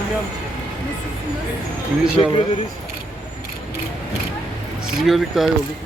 Bilmiyorum. İyiyiz Teşekkür valla. ederiz. Sizi gördük daha iyi olduk.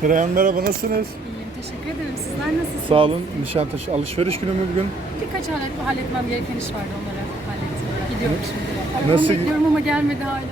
Seray Hanım merhaba nasılsınız? İyiyim, teşekkür ederim. Sizler nasılsınız? Sağ olun. Nişantaşı alışveriş günü mü bugün? Birkaç hallet, halletmem gereken iş vardı onları hallettim. Gidiyorum şimdi. Arabamı Nasıl- bekliyorum ama gelmedi hala.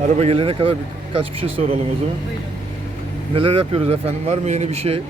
Araba gelene kadar birkaç bir şey soralım o zaman. Buyurun. Neler yapıyoruz efendim? Var mı yeni bir şey?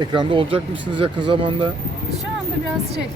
Ekranda olacak mısınız yakın zamanda? Şu anda biraz şey,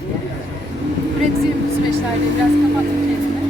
ürettiğim süreçlerde biraz kapattım kendimi.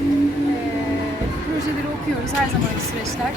Ee, projeleri okuyoruz, her zamanki süreçler.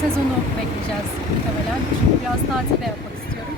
Sezonu bekleyeceğiz muhtemelen. Çünkü biraz tatil de yapmak istiyorum.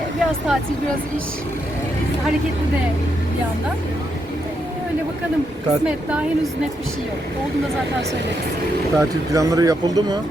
Ee, biraz tatil, biraz iş, ee, hareketli de bir yandan. Ee, öyle bakalım. Tat- Kısmet daha henüz net bir şey yok. Olduğunda zaten söyleriz. Tatil planları yapıldı mı?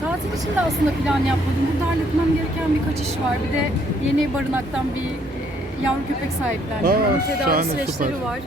Tatil için de aslında plan yapmadım. Burada halletmem gereken birkaç iş var. Bir de yeni barınaktan bir e, yavru köpek sahiplendim. Aa, Onun tedavi şahane, süreçleri süper. var.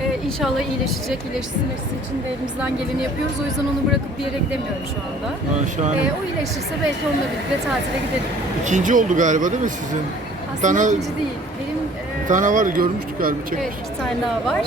Ee, inşallah iyileşecek. İyileştirmesi için de elimizden geleni yapıyoruz. O yüzden onu bırakıp bir yere gidemiyorum şu anda. Ha, şahane. Ee, o iyileşirse belki onunla birlikte tatile gidelim. İkinci oldu galiba değil mi sizin? Bir Aslında tane, ikinci değil. Benim e, bir tane vardı görmüştük galiba. Çek. evet iki tane daha var.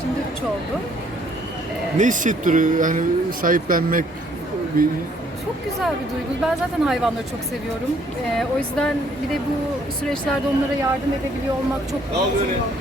Şimdi üç oldu. Ne hissettiriyor yani sahiplenmek? Bir, Çok güzel bir duygu. Ben zaten hayvanları çok seviyorum. Ee, o yüzden bir de bu süreçlerde onlara yardım edebiliyor olmak çok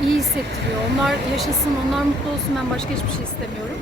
iyi hissettiriyor. Onlar yaşasın, onlar mutlu olsun. Ben başka hiçbir şey istemiyorum.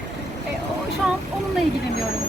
Ee, o- şu an onunla ilgileniyorum.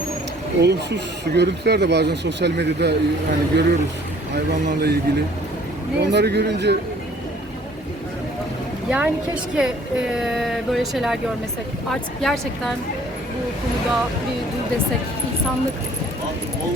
olumsuz görüntüler de bazen sosyal medyada yani görüyoruz hayvanlarla ilgili. Ne Onları görünce Yani keşke e, böyle şeyler görmesek. Artık gerçekten bu konuda bir dur desek. İnsanlık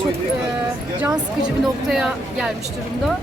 çok e, can sıkıcı bir noktaya gelmiş durumda.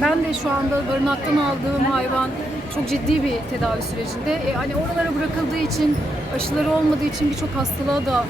Ben de şu anda barınaktan aldığım hayvan çok ciddi bir tedavi sürecinde. E, hani oralara bırakıldığı için, aşıları olmadığı için birçok hastalığa da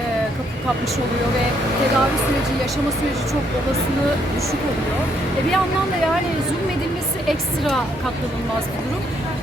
e, kapı kapmış oluyor ve tedavi süreci, yaşama süreci çok olasılığı düşük oluyor. E, bir yandan da yani zulmedilmesi ekstra katlanılmaz bir durum.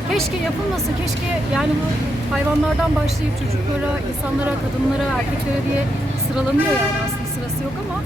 Keşke yapılmasa, keşke yani bu hayvanlardan başlayıp çocuklara, insanlara, kadınlara, erkeklere diye sıralanıyor yani aslında sırası yok ama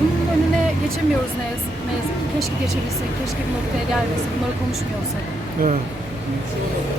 bunun önüne geçemiyoruz ne yazık, ne yazık ki. Keşke geçebilsek, keşke bu noktaya gelmesek, bunları konuşmuyorsak. Ha.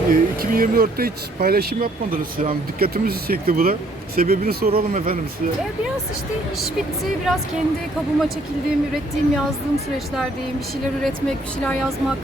E, 2024'te hiç paylaşım yapmadınız. Yani dikkatimizi çekti bu da. Sebebini soralım efendim size. E, Biraz işte iş bitti, biraz kendi kabuğuma çekildiğim, ürettiğim, yazdığım süreçlerdeyim. Bir şeyler üretmek, bir şeyler yazmak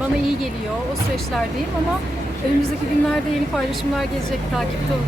bana iyi geliyor. O süreçlerdeyim ama önümüzdeki günlerde yeni paylaşımlar gelecek, takipte olun.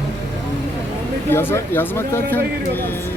Yaza- yazmak derken e,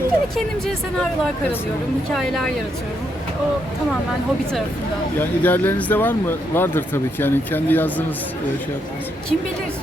Tabii kendimce senaryolar karalıyorum, hikayeler yaratıyorum. O tamamen hobi tarafında. yani idealleriniz de var mı? Vardır tabii ki yani kendi yazdığınız e, şey yaptınız. Kim bilir?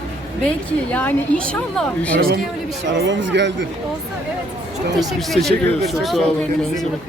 Belki yani inşallah. Keşke öyle bir şey olsa. arabamız geldi. Olsa evet. Çok Tamam, teşekkür biz ederim. teşekkür ederiz. Çok sağ olun. Kendinize bakın.